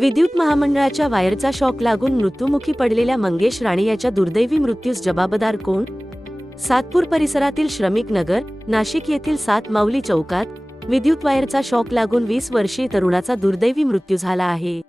विद्युत महामंडळाच्या वायरचा शॉक लागून मृत्युमुखी पडलेल्या मंगेश राणे याच्या दुर्दैवी मृत्यूस जबाबदार कोण? सातपूर परिसरातील श्रमिक नगर नाशिक येथील सात माऊली चौकात विद्युत वायरचा शॉक लागून वीस वर्षीय तरुणाचा दुर्दैवी मृत्यू झाला आहे.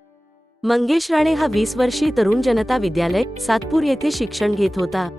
मंगेश राणे हा वीस वर्षीय तरुण जनता विद्यालय सातपूर येथे शिक्षण घेत होता.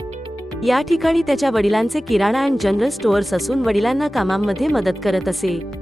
या ठिकाणी त्याच्या वडिलांचे किराणा अँड जनरल स्टोअर्स असून वडिलांना कामांमध्ये मदत करत असे.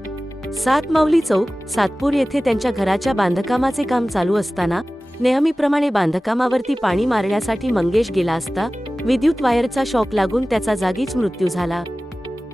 सात माऊली चौक सातपूर येथे त्यांच्या घराच्या बांधकामाचे काम चालू असताना नेहमीप्रमाणे बांधकामावरती पाणी मारण्यासाठी मंगेश गेला असता विद्युत वायरचा शॉक लागून त्याचा जागीच मृत्यू झाला.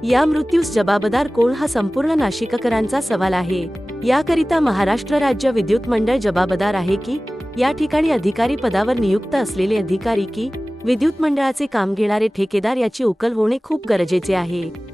या मृत्यूस जबाबदार कोण हा संपूर्ण नाशिककरांचा सवाल आहे. याकरिता महाराष्ट्र राज्य विद्युत मंडळ जबाबदार आहे की या ठिकाणी अधिकारी पदावर नियुक्त असलेले अधिकारी की विद्युत मंडळाचे काम घेणारे ठेकेदार याची उकल होणे खूप गरजेचे आहे.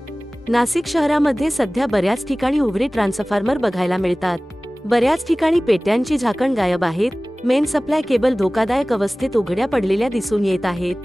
नाशिक शहरामध्ये सध्या बऱ्याच ठिकाणी उघडे ट्रान्सफॉर्मर बघायला मिळतात. बऱ्याच ठिकाणी पेट्यांची झाकण गायब आहेत. मेन सप्लाय केबल धोकादायक अवस्थेत उघड्या पडलेल्या दिसून येत आहेत.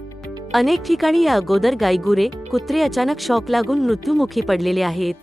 अनेक ठिकाणी या अगोदर गायगुरे कुत्रे अचानक शॉक लागून मृत्युमुखी पडलेले आहेत.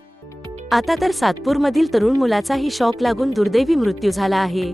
आता तर सातपूरमधील तरुण मुलाचाही शॉक लागून दुर्दैवी मृत्यू झाला आहे.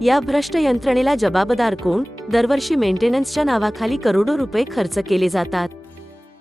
या भ्रष्ट यंत्रणेला जबाबदार कोण? दरवर्षी मेंटेनन्सच्या नावाखाली करोडो रुपये खर्च केले जातात.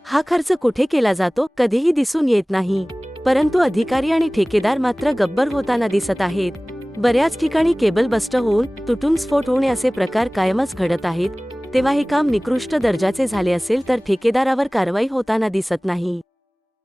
हा खर्च कुठे केला जातो कधीही दिसून येत नाही. परंतु अधिकारी आणि ठेकेदार मात्र गब्बर होताना दिसत आहेत. बऱ्याच ठिकाणी केबल बस्ट होऊन तुटून स्फोट होणे असे प्रकार कायमच घडत आहेत. तेव्हा हे काम निकृष्ट दर्जाचे झाले असेल तर ठेकेदारावर कारवाई होताना दिसत नाही.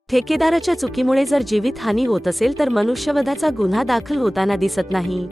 ठेकेदाराच्या चुकीमुळे जर जीवित हानी होत असेल तर मनुष्यवधाचा गुन्हा दाखल होताना दिसत नाही.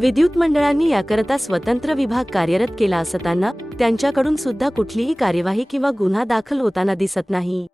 विद्युत मंडळांनी याकरता स्वतंत्र विभाग कार्यरत केला असताना त्यांच्याकडून सुद्धा कुठलीही कार्यवाही किंवा गुन्हा दाखल होताना दिसत नाही.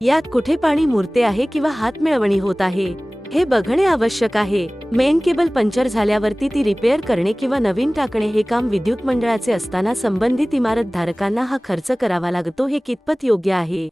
यात कुठे पाणी मुरते आहे किंवा हात मिळवणी होत आहे हे बघणे आवश्यक आहे. मेन केबल पंक्चर झाल्यावरती ती रिपेअर करणे किंवा नवीन टाकणे हे काम विद्युत मंडळाचे असताना संबंधित इमारत धारकांना हा खर्च करावा लागतो हे कितपत योग्य आहे?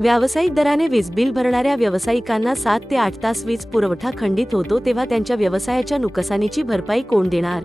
व्यावसायिक दराने वीज बिल भरणाऱ्या व्यावसायिकांना सात ते आठ तास वीज पुरवठा खंडित होतो तेव्हा त्यांच्या व्यवसायाच्या नुकसानीची भरपाई कोण देणार?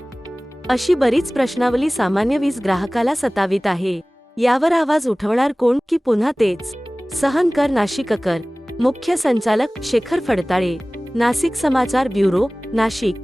अशी बरीच प्रश्नावली सामान्य वीज ग्राहकाला सतावित आहे. यावर आवाज उठवणार कोण? की पुन्हा तेच. सहन कर नाशिककर मुख्य संचालक शेखर फडताळे. नाशिक समाचार ब्युरो नाशिक.